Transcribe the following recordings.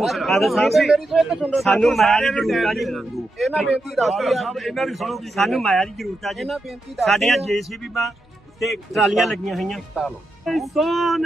ਬਾਦਲ ਸਾਹਿਬ ਸਾਨੂੰ ਮਾਇਆ ਦੀ ਜ਼ਰੂਰਤ ਆ ਜੀ। ਇਹਨਾਂ ਬੇਨਤੀ ਦੱਸਦੀ ਆ ਇਹਨਾਂ ਦੀ ਸੁਣੋ ਕੀ ਸਾਨੂੰ ਮਾਇਆ ਦੀ ਜ਼ਰੂਰਤ ਆ ਜੀ। ਇਹਨਾਂ ਬੇਨਤੀ ਦੱਸਦੀ ਸਾਡੀਆਂ ਆ। ਜੀਸੀਬੀ ਬਾ ਤੇ ਟਰਾਲੀਆਂ ਲੱਗੀਆਂ ਹੋਈਆਂ। ਸੋਨ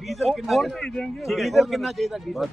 ਡੀਜ਼ਲ ਕਿੰਨਾ ਡੀਜ਼ਲ ਕਿੰਨਾ ਚਾਹੀਦਾ ਡੀਜ਼ਲ?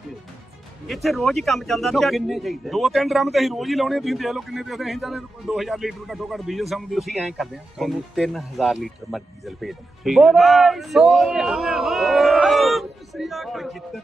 ਇੱਥੇ ਰੋਜ਼ ਹੀ ਕੰਮ ਚੱਲਦਾ ਚਾਹੀਦੇ ਦੋ ਤਿੰਨ ਡਰਮ ਤੇ ਅਸੀਂ ਰੋਜ਼ ਹੀ ਲਾਉਣੇ ਤੁਸੀਂ ਦੇਖ ਲਓ ਕਿੰਨੇ ਤੇ ਅਸੀਂ ਤਾਂ 2000 ਲੀਟਰ ਘੱਟੋ ਘੱਟ ਡੀਜ਼ਲ ਸਮਝਦੇ ਤੁਸੀਂ ਐਂ ਕਰਦੇ ਆ ਤੁਹਾਨੂੰ 3000 ਲੀਟਰ ਮਰ ਡੀਜ਼ਲ ਭੇਜ ਦਿੰਦੇ।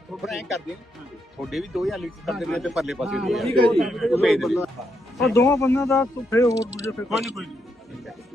ਥੋੜਾ ਐਂ ਕਰਦੇ ਆ ਤੁਹਾਡੇ ਵੀ 2000 ਲੀਟਰ ਕਰ ਦਿੰਦੇ ਆ ਤੇ ਪਰਲੇ ਪਾਸੇ 2000 ਭੇਜ ਦਿੰਦੇ ਆ। ਉਹ ਦੋਵਾਂ ਬੰਦਿਆਂ ਦਾ ਫੇਰ ਹੋਰ ਦੂਜੇ ਫੇਰ ਕੋਈ ਨਹੀਂ ਕੋਈ ਨਹੀਂ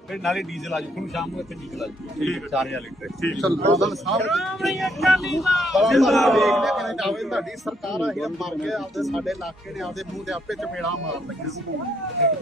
ਫਿਰ ਨਾਲੇ ਡੀਜ਼ਲ ਆ ਜਾਊ। ਤੁਹਾਨੂੰ ਸ਼ਾਮ ਨੂੰ ਇੱਥੇ ਡੀਜ਼ਲ ਆ ਜਾਊ। 4000 ਲੀਟਰ ਬਾਦਲ ਸਾਹਿਬ। ਦੇਖਦੇ ਕਿਨੇ ਜਾਵੇ। ਤੁਹਾਡੀ ਸਰਕਾਰ ਆ ਇਹ ਮਰ ਕੇ ਆਪਦੇ ਸਾਡੇ ਇਲਾਕੇ ਨੇ ਆਪਦੇ ਮੂੰਹ ਤੇ ਆਪੇ ਚਪੇੜਾ ਮਾਰ ਲਈਆਂ।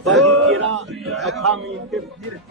ਬਾਕੀ ਕਿਹੜਾ ਅੱਖਾਂ ਮੀਟ ਕੇ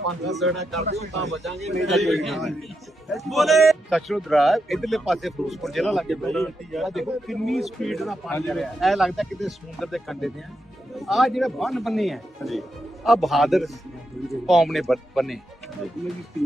ਪੰਜ ਸੜਾ ਕਰਦੇ ਹੋ ਤਾਂ ਬਚਾਂਗੇ ਨਹੀਂ ਤਾਂ ਬੋਲੇ। ਸਚਰੋ ਦਰਾਬ ਇਧਰਲੇ ਪਾਸੇ ਫਿਰੋਜ਼ਪੁਰ ਜ਼ਿਲ੍ਹਾ ਲੱਗੇ ਪੈਂਦਾ ਆ ਦੇਖੋ ਕਿੰਨੀ ਸਪੀਡ ਨਾਲ ਪਾਣੀ ਆ ਰਿਹਾ ਐ ਲੱਗਦਾ ਕਿਤੇ ਸਮੁੰਦਰ ਦੇ ਕੰਢੇ ਤੇ ਆ। ਆ ਜਿਹੜਾ ਬੰਨ ਬੰਨੇ ਆ ਆ ਬਹਾਦਰ ਕੌਮ ਨੇ ਬੰਨ-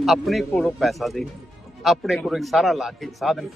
ਆਪਣੇ ਕੋਲੋਂ ਪੈਸਾ ਦੇ ਆਪਣੇ ਕੋਲੋਂ ਇੱਕ ਸਾਰਾ ਲਾ ਕੇ ਸਾਧਨ।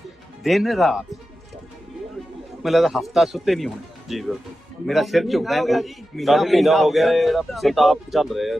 ਦਿਨ ਰਾਤ ਮੈਨੂੰ ਲੱਗਦਾ ਹਫਤਾ ਸੁੱਤੇ ਨਹੀਂ ਹੋਣੇ। ਜੀ ਬਿਲਕੁਲ। ਮੇਰਾ ਸਿਰ ਝੁਕਦਾ ਹੈ। ਕਾਫੀ ਮਹੀਨਾ ਹੋ ਗਿਆ। ਇਹ ਜਿਹੜਾ ਸੰਤਾਪ ਚੱਲ ਰਿਹਾ ਹੈ।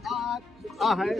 ਆ ਹੈ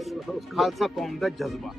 ਖਾਲਸਾ ਕੌਮ ਦਾ ਜਜ਼ਬਾ।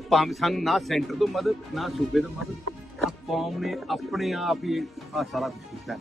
ਭਾਵੇਂ ਸਾਨੂੰ ਨਾ ਸੈਂਟਰ ਤੋਂ ਮਦਦ ਨਾ ਸੂਬੇ ਤੋਂ ਮਦਦ ਆ ਕੌਮ ਨੇ ਆਪਣੇ ਆਪ ਹੀ ਆ ਸਾਰਾ ਕੁਝ ਕੀਤਾ।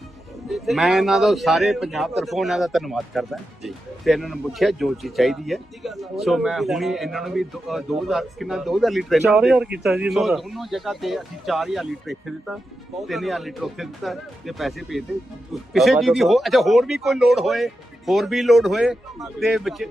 ਮੈਂ ਇਹਨਾਂ ਦਾ ਸਾਰੇ ਪੰਜਾਬ ਤਰਫੋਂ ਇਹਨਾਂ ਦਾ ਧੰਨਵਾਦ ਕਰਦਾ। ਜੀ। ਤੇ ਇਹਨਾਂ ਨੂੰ ਪੁੱਛਿਆ ਜੋ ਚੀਜ਼ ਚਾਹੀਦੀ ਹੈ। ਸੋ ਮੈਂ ਹੁਣੇ ਇਹਨਾਂ ਨੂੰ ਵੀ 2000 ਕਿੰਨਾ 2000 ਲੀਟਰ ਇਹਨਾਂ ਨੂੰ 4000 ਕੀਤਾ ਜੀ ਇਹਨਾਂ ਦਾ। ਦੋਨੋਂ ਜਗ੍ਹਾ ਤੇ ਅਸੀਂ 4000 ਲੀਟਰ ਇੱਥੇ ਦਿੱਤਾ 3000 ਲੀਟਰ ਉੱਥੇ ਦਿੱਤਾ ਤੇ ਪੈਸੇ ਭੇਜਦੇ। ਕਿਸੇ ਚੀਜ਼ ਦੀ ਹੋ ਅੱਛਾ ਹੋਰ ਵੀ ਕੋਈ ਲੋਡ ਹੋਏ ਹੋਰ ਵੀ ਲੋਡ ਹੋਏ ਤੇ ਵਿੱਚ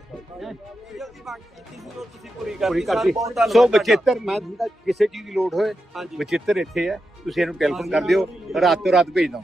ਪੂਰੀ ਕਰਤੀ ਸੋ ਬਚੇਤਰ ਮੈਂ ਕਿਸੇ ਚੀਜ਼ ਦੀ ਲੋਡ ਹੋਏ ਬਚੇਤਰ ਇੱਥੇ ਹੈ ਤੁਸੀਂ ਇਹਨੂੰ ਟੈਲੀਫੋਨ ਕਰ ਦਿਓ ਰਾਤੋਂ ਰਾਤ ਭੇਜ ਸਾਹਿਬ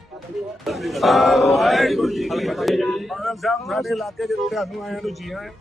ਸਾਡੇ ਇਲਾਕੇ ਦੇ ਤੁਹਾਨੂੰ ਆਇਆਂ ਨੂੰ ਜੀ ਆਇਆਂ।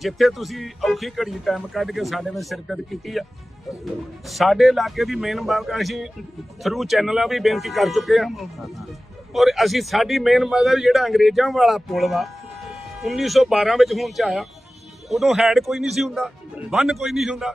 ਜਿੱਥੇ ਤੁਸੀਂ ਔਖੀ ਘੜੀ ਟਾਈਮ ਕੱਢ ਕੇ ਸਾਡੇ ਵਿੱਚ ਸ਼ਿਰਕਤ ਕੀਤੀ ਆ ਸਾਡੇ ਇਲਾਕੇ ਦੀ ਮੇਨ ਮੰਗ ਅਸੀਂ ਥਰੂ ਚੈਨਲਾਂ ਵੀ ਬੇਨਤੀ ਕਰ ਚੁੱਕੇ ਹਾਂ। ਔਰ ਅਸੀਂ ਸਾਡੀ ਮੇਨ ਮੰਗ ਜਿਹੜਾ ਅੰਗਰੇਜ਼ਾਂ ਵਾਲਾ ਪੁਲ ਵਾ 1912 ਵਿੱਚ ਹੁਣ ਚ ਆਇਆ। ਉਦੋਂ ਹੈਡ ਕੋਈ ਨਹੀਂ ਸੀ ਹੁੰਦਾ ਬੰਨ ਕੋਈ ਨਹੀਂ ਹੁੰਦਾ।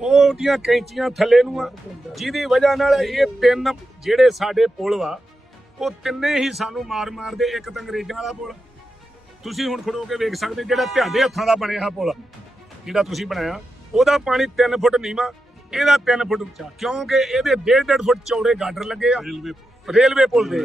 ਉਹਦੀਆਂ ਕੈਂਚੀਆਂ ਥੱਲੇ ਨੂੰ ਆ। ਜਿਹਦੀ ਵਜ੍ਹਾ ਨਾਲ ਇਹ ਤਿੰਨ ਜਿਹੜੇ ਸਾਡੇ ਪੁਲ ਵਾ ਉਹ ਤਿੰਨੇ ਹੀ ਸਾਨੂੰ ਮਾਰ ਮਾਰਦੇ ਇੱਕ ਤਾਂ ਅੰਗਰੇਜ਼ਾਂ ਵਾਲਾ ਪੁਲ। ਤੁਸੀਂ ਹੁਣ ਖੜੋ ਕੇ ਵੇਖ ਸਕਦੇ ਜਿਹੜਾ ਤੁਹਾਡੇ ਹੱਥਾਂ ਦਾ ਬਣਿਆ ਪੁਲ ਜਿਹੜਾ ਤੁਸੀਂ ਬਣਾਇਆ। ਉਹਦਾ ਪਾਣੀ 3 ਫੁੱਟ ਨੀਵਾ ਇਹਦਾ 3 ਫੁੱਟ ਉੱਚਾ ਕਿਉਂਕਿ ਇਹਦੇ 1.5 ਫੁੱਟ ਚੌੜੇ ਗਾਡਰ ਲੱਗੇ ਆ। ਰੇਲਵੇ ਪੁਲ। ਦੇ।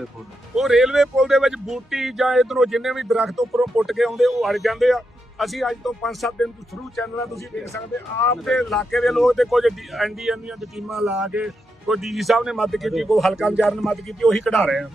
ਉਹ ਰੇਲਵੇ ਪੁਲ ਦੇ ਵਿੱਚ ਬੂਟੀ ਜਾਂ ਇਧਰੋਂ ਜਿੰਨੇ ਵੀ ਦਰਖਤ ਉੱਪਰੋਂ ਪੁੱਟ ਕੇ ਆਉਂਦੇ ਉਹ ਅੜ ਜਾਂਦੇ ਆ। ਅਸੀਂ ਅੱਜ ਤੋਂ 5-7 ਦਿਨ ਤੋਂ ਥਰੂ ਚੈਨਲਾਂ ਤੁਸੀਂ ਦੇਖ ਸਕਦੇ ਆਪ ਦੇ ਇਲਾਕੇ ਦੇ ਲੋਕ ਤੇ ਕੁਝ ਐਨਡੀਐਮ ਦੀਆਂ ਟੀਮਾਂ ਲਾ ਕੇ ਕੋਈ ਡੀਜੀ ਸਾਹਿਬ ਨੇ ਮਦਦ ਕੀਤੀ, ਕੋਈ ਹਲਕਾ ਇੰਚਾਰਜ ਨੇ ਮਦਦ ਕੀਤੀ, ਉਹੀ ਕਢਾ ਰਹੇ ਆ।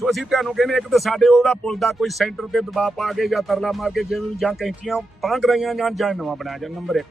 ਸੋ ਅਸੀਂ ਤੁਹਾਨੂੰ ਕਹਿੰਦੇ ਇੱਕ ਤਾਂ ਸਾਡੇ ਉਹਦਾ ਪੁਲ ਦਾ ਕੋਈ ਸੈਂਟਰ ਤੇ ਦਬਾਅ ਪਾ ਕੇ ਜਾਂ ਤਰਲਾ ਮਾਰ ਕੇ ਜਿਵੇਂ ਵੀ ਜਾਂ ਕੈਂਚੀਆਂ ਤਾਂ ਕਰਾਈਆਂ ਜਾਂ ਜਾਂ ਨਵਾਂ ਬਣਾਇਆ ਜਾਂ ਨੰਬਰ 1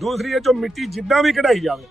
ਦੂਸਰੀ ਇਹ ਜੋ ਮਿੱਟੀ ਜਿੱਦਾਂ ਵੀ ਕਢਾਈ ਜਾਵੇ,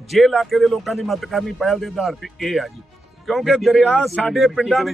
ਜੇ ਇਲਾਕੇ ਦੇ ਲੋਕਾਂ ਦੀ ਮਦਦ ਕਰਨੀ ਪਹਿਲ ਦੇ ਆਧਾਰ ਤੇ ਇਹ ਆ ਜੀ। ਕਿਉਂਕਿ ਦਰਿਆ ਸਾਡੇ ਪਿੰਡਾਂ ਦੀ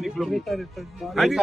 ਹਾਂਜੀ।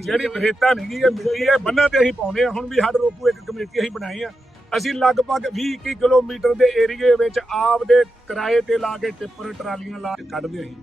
ਜਿਹੜੀ ਰੇਤਾ ਨਹੀਂ ਇਹ ਮਿੱਟੀ ਹੈ ਬੰਨਾਂ ਤੇ ਅਸੀਂ ਪਾਉਂਦੇ ਆ ਹੁਣ ਵੀ ਹੱਡ ਰੋਕੂ ਇੱਕ ਕਮੇਟੀ ਅਸੀਂ ਬਣਾਈ ਆ। ਅਸੀਂ ਲਗਭਗ 20 21 ਕਿਲੋਮੀਟਰ ਦੇ ਏਰੀਏ ਵਿੱਚ ਆਪ ਦੇ ਕਿਰਾਏ ਤੇ ਲਾ ਕੇ ਟਿੱਪਰ ਟਰਾਲੀਆਂ ਲਾ ਕੇ ਕੱਢਦੇ ਅਸੀਂ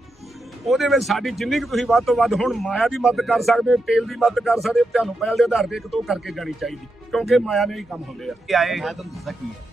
ਉਹਦੇ ਵਿੱਚ ਸਾਡੀ ਜਿੰਨੀ ਕੁ ਤੁਸੀਂ ਵੱਧ ਤੋਂ ਵੱਧ ਹੁਣ ਮਾਇਆ ਦੀ ਮਦਦ ਕਰ ਸਕਦੇ ਹੋ ਤੇਲ ਦੀ ਮਦਦ ਕਰ ਸਕਦੇ ਹੋ ਤੁਹਾਨੂੰ ਪਹਿਲ ਦੇ ਆਧਾਰ ਤੇ ਇੱਕ ਤੋਂ ਕਰਕੇ ਜਾਣੀ ਚਾਹੀਦੀ। ਕਿਉਂਕਿ ਮਾਇਆ ਨੇ ਹੀ ਕੰਮ ਹੁੰਦੇ ਆ। ਕਿ ਆਏ ਮੈਂ ਤੁਹਾਨੂੰ ਦੱਸਾਂ ਕੀ ਹੈ।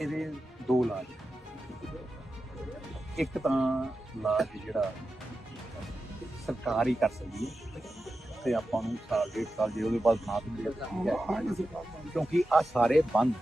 ਇਹਦੇ ਦੋ ਇਲਾਜ ਇੱਕ ਤਾਂ ਇਲਾਜ ਜਿਹੜਾ ਸਰਕਾਰ ਹੀ ਕਰ ਸਕਦੀ ਹੈ ਤੇ ਆਪਾਂ ਨੂੰ ਸਾਲ ਡੇਢ ਸਾਲ ਜੇ ਉਹਦੇ ਬਾਅਦ ਨਾ ਹੈ ਕਿਉਂਕਿ ਆ ਸਾਰੇ ਬੰਦ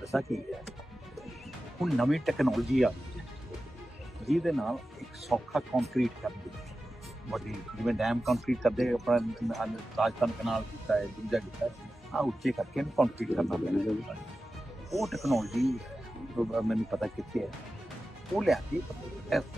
ਦੱਸਾਂ ਕੀ ਹੈ। ਹੁਣ ਨਵੀਂ ਟੈਕਨੋਲੋਜੀ ਆ ਗਈ ਜਿਹਦੇ ਨਾਲ ਇੱਕ ਸੌਖਾ ਕੰਕਰੀਟ ਕਰਦੇ ਵੱਡੀ ਜਿਵੇਂ ਡੈਮ ਕੰਕਰੀਟ ਕਰਦੇ ਆਪਣਾ ਰਾਜਸਥਾਨ ਕਨਾਲ ਕੀਤਾ ਹੈ ਦੂਜਾ ਕੀਤਾ ਆ ਉੱਚੇ ਕਰਕੇ ਕੰਕਰੀਟ ਕਰਨਾ ਪੈਂਦਾ ਉਹ ਟੈਕਨੋਲੋਜੀ ਮੈਨੂੰ ਪਤਾ ਕਿੱਥੇ ਹੈ। ਉਹ ਲਿਆ ਕੇ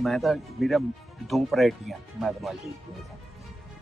ਮੈਂ ਤਾਂ ਮੇਰਾ ਦੋ ਪ੍ਰਾਇਰਟੀਆਂ ਮੈਂ ਤਾਂ ਅੱਜ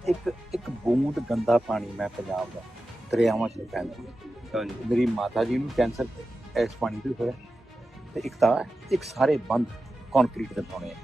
ਇੱਕ ਇੱਕ ਬੂੰਦ ਗੰਦਾ ਪਾਣੀ ਮੈਂ ਪੰਜਾਬ ਦਾ ਦਰਿਆਵਾਂ 'ਚ ਪੈਂਦਾ। ਮੇਰੀ ਮਾਤਾ ਜੀ ਨੂੰ ਕੈਂਸਰ ਇਸ ਪਾਣੀ ਤੋਂ ਹੋਇਆ। ਤੇ ਇੱਕ ਤਾਂ ਇੱਕ ਸਾਰੇ ਬੰਦ ਕੰਕਰੀਟ ਦੇ ਪਾਉਣੇ ਆ।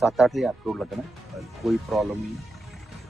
7-8000 ਕਰੋੜ ਲੱਗਣਾ ਕੋਈ ਪ੍ਰੋਬਲਮ ਨਹੀਂ।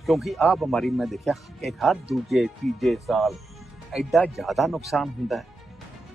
ਕਿਉਂਕਿ ਆਹ ਬਿਮਾਰੀ ਮੈਂ ਦੇਖਿਆ ਕਿ ਹਰ ਦੂਜੇ ਤੀਜੇ ਸਾਲ ਐਡਾ ਜ਼ਿਆਦਾ ਨੁਕਸਾਨ ਹੁੰਦਾ ਹੈ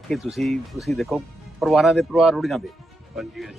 ਕਿ ਤੁਸੀਂ ਤੁਸੀਂ ਦੇਖੋ ਪਰਿਵਾਰਾਂ ਦੇ ਪਰਿਵਾਰ ਰੁੜ ਜਾਂਦੇ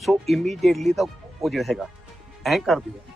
ਸੋ ਇਮੀਡੀਏਟਲੀ ਤਾਂ ਉਹ ਜਿਹੜਾ ਹੈਗਾ ਐਂ ਕਰਦੇ ਆ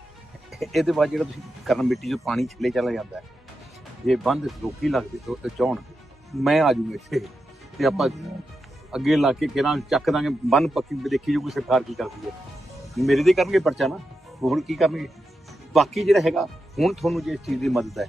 ਇਹਦੇ ਬਾਅਦ ਜਿਹੜਾ ਤੁਸੀਂ ਕਰਨ ਮਿੱਟੀ ਚੋਂ ਪਾਣੀ ਛੱਲੇ ਚਲਾ ਜਾਂਦਾ ਹੈ। ਜੇ ਬੰਦ ਰੋਕੀ ਲੱਗਦੇ ਤੋਂ ਚਾਹਣ ਮੈਂ ਆ ਜੂਗਾ ਇੱਥੇ ਤੇ ਆਪਾਂ ਅੱਗੇ ਲਾ ਕੇ ਕਿਹਨਾਂ ਚੱਕ ਦਾਂਗੇ। ਬੰਨ ਪੱਕੀ ਦੇਖੀ ਜੋ ਕੋਈ ਸਰਕਾਰ ਕੀ ਕਰਦੀ ਹੈ। ਮੇਰੇ ਦੇ ਕਰਨਗੇ ਪਰਚਾ ਨਾ ਹੁਣ ਕੀ ਕਰਨਗੇ? ਬਾਕੀ ਜਿਹੜਾ ਹੈਗਾ ਹੁਣ ਤੁਹਾਨੂੰ ਜੇ ਇਸ ਚੀਜ਼ ਦੀ ਮਦਦ ਹੈ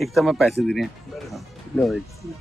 ਇੱਕ ਤਾਂ ਮੈਂ ਪੈਸੇ ਦੇ ਰਿਹਾ। ਲਓ ਜੀ।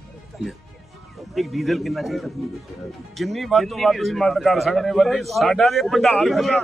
ਇੱਕ ਡੀਜ਼ਲ ਕਿੰਨਾ ਚਾਹੀਦਾ ਤੁਹਾਨੂੰ ਜਿੰਨੀ ਵੱਧ ਤੋਂ ਵੱਧ ਤੁਸੀਂ ਮਦਦ ਕਰ ਸਕਦੇ ਹੋ ਵੱਡੀ ਸਾਡਾ ਦੇ ਭੰਡਾਰ ਖੁੱਲਾ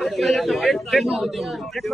ਇੱਕ ਇੱਕ